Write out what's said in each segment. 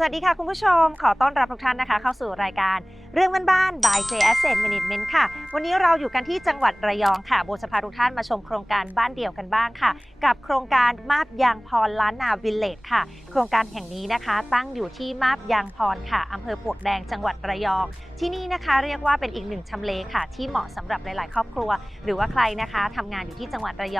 สวัสดีค่ะคุณผู้ชม ขอต้อนรับทุกท่านนะคะ เข้าสู่รายการ เรื่องบ้านๆ by J Asset Management ค่ะ วันนี้เราอยู่กันที่จังหวัดระยองค่ะ โบจะพาทุกท่านมาชมโครงการบ้านเดี่ยวกันบ้างค่ะ กับโครงการมาบยางพรล้านนาวิลเลจค่ะ โครงการแห่งนี้นะคะ ตั้งอยู่ที่มาบยางพรค่ะอำเภอปวกแดงจังหวัดระยอง ที่นี่นะคะเรียกว่าเป็นอีกหนึ่งทำเลค่ะ ที่เหมาะสำหรับหลายๆ ครอบครัว หรือว่าใครนะคะทำงานอยู่ที่จังหวัดระย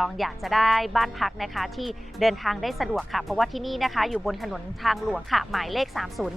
องอยากจะได้บ้านพักนะคะ ที่เดินทางได้สะดวกค่ะ เพราะว่าที่นี่นะคะ อยู่บนถนนทางหลวงค่ะ หมายเลข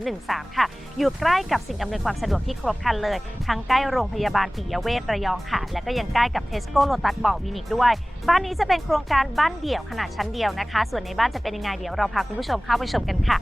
3013 ค่ะ อยู่ใกล้กับสิ่งอำนวยความสะดวกที่ครบคันเลย ทั้งใกล้โรงพยาบาลปิยเวชระยองค่ะ และก็ยังใกล้กับเทสโก้โลตัสบ่อวินิกด้วย บ้านนี้จะเป็นโครงการบ้านเดี่ยวขนาดชั้นเดียวนะคะ ส่วนในบ้านจะเป็นยังไงเดี๋ยวเราพาคุณผู้ชมเข้าไปชมกันค่ะ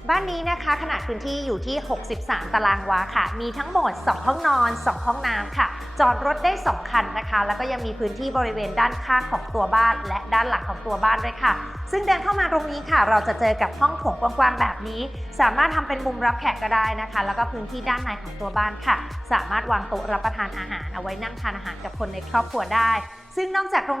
บ้านนี้นะคะขนาดพื้นที่อยู่ที่ 63 ตารางวาค่ะ มีทั้งหมด 2 ห้องนอน 2 ห้องน้ำค่ะ จอดรถได้ 2 คันนะคะ แล้วก็ยังมีพื้นที่บริเวณด้านข้างของตัวบ้าน และด้านหลังของตัวบ้านด้วยค่ะ ซึ่งเดินเข้ามาตรงนี้ค่ะ เราจะเจอกับห้องโถงกว้างๆแบบนี้ สามารถทำเป็นมุมรับแขกก็ได้นะคะ แล้วก็พื้นที่ด้านในของตัวบ้านค่ะ สามารถวางโต๊ะรับประทานอาหารเอาไว้นั่งทานอาหารกับคนในครอบครัวได้ ซึ่งนอกจากตรง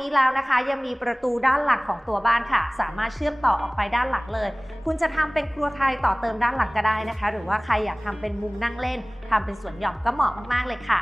นี้แล้วนะคะ ยังมีประตูด้านหลังของตัวบ้านค่ะ สามารถเชื่อมต่อออกไปด้านหลังเลย คุณจะทำเป็นครัวไทยต่อเติมด้านหลังก็ได้นะคะ หรือว่าใครอยากทำเป็นมุมนั่งเล่นทำเป็นสวนหย่อมก็เหมาะมากๆเลยค่ะ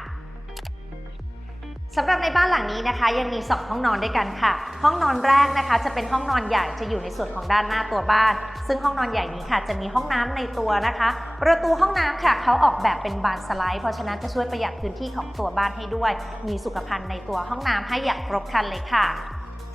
สำหรับในบ้านหลังนี้นะคะ ยังมี 2 ห้องนอนด้วยกันค่ะ ห้องนอนแรกนะคะ จะเป็นห้องนอนใหญ่จะอยู่ในส่วนของด้านหน้าตัวบ้าน ซึ่งห้องนอนใหญ่นี้ค่ะ จะมีห้องน้ำในตัวนะคะ ประตูห้องน้ำค่ะเขาออกแบบเป็นบานสไลด์ เพราะฉะนั้นจะช่วยประหยัดพื้นที่ของตัวบ้านให้ด้วย มีสุขภัณฑ์ในตัวห้องน้ำให้อย่างครบครันเลยค่ะ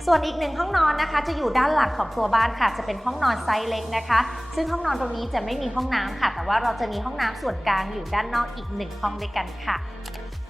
ส่วนอีกหนึ่งห้องนอนนะคะ จะอยู่ด้านหลังของตัวบ้านค่ะ จะเป็นห้องนอนไซส์เล็กนะคะ ซึ่งห้องนอนตรงนี้จะไม่มีห้องน้ำค่ะ แต่ว่าเราจะมีห้องน้ำส่วนกลางอยู่ด้านนอกอีกหนึ่งห้องด้วยกันค่ะ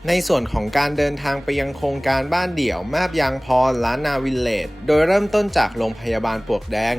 ในส่วนของการเดินทางไปยังโครงการบ้านเดี่ยวมาบยางพรล้านนาวิลเลจโดยเริ่มต้นจากโรงพยาบาลปวกแดง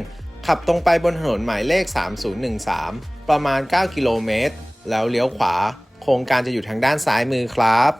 ขับตรงไปบนถนนหมายเลข 3013 ประมาณ 9 กิโลเมตร แล้วเลี้ยวขวา โครงการจะอยู่ทางด้านซ้ายมือครับ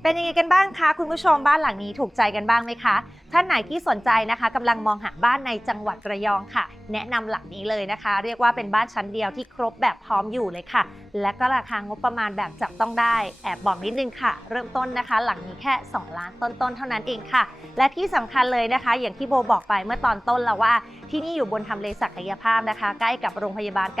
เป็นยังไงกันบ้างคะคุณผู้ชมบ้านหลังนี้ถูกใจกันบ้างไหมคะ ท่านไหนที่สนใจนะคะกำลังมองหาบ้านในจังหวัดระยองค่ะ แนะนำหลังนี้เลยนะคะ เรียกว่าเป็นบ้านชั้นเดียวที่ครบแบบพร้อมอยู่เลยค่ะ และก็ราคางบประมาณแบบจับต้องได้ แอบบอกนิดนึงค่ะ เริ่มต้นนะคะ หลังนี้แค่ 2 ล้านต้นๆเท่านั้นเองค่ะ และที่สำคัญเลยนะคะ อย่างที่โบบอกไปเมื่อตอนต้นแล้วว่า ที่นี่อยู่บนทำเลศักยภาพนะคะ ใกล้กับโรงพยาบาลใก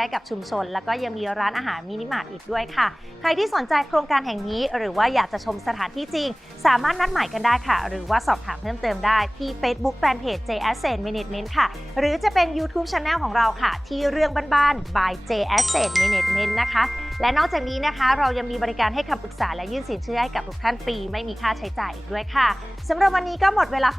ล้กับชุมชน แล้วก็ยังมีร้านอาหารมินิมาร์ทอีกด้วยค่ะ ใครที่สนใจโครงการแห่งนี้ หรือว่าอยากจะชมสถานที่จริง สามารถนัดหมายกันได้ค่ะ หรือว่าสอบถามเพิ่มเติมได้ที่ Facebook Fanpage J Asset Management ค่ะ หรือจะเป็น YouTube Channel ของเราค่ะ ที่เรื่องบ้านๆ by J Asset Management นะคะ และนอกจากนี้นะคะ เรายังมีบริการให้คำปรึกษาและยื่นสินเชื่อให้กับทุกท่านฟรี ไม่มีค่าใช้จ่ายอีกด้วยค่ะสำหรับวันนี้ก็หมดเวลาข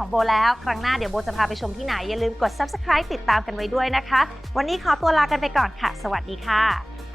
องโบแล้ว ครั้งหน้าเดี๋ยวโบจะพาไปชมที่ไหน อย่าลืมกด Subscribe ติดตามกันไว้ด้วยนะคะ วันนี้ขอตัวลากันไปก่อนค่ะ สวัสดีค่ะ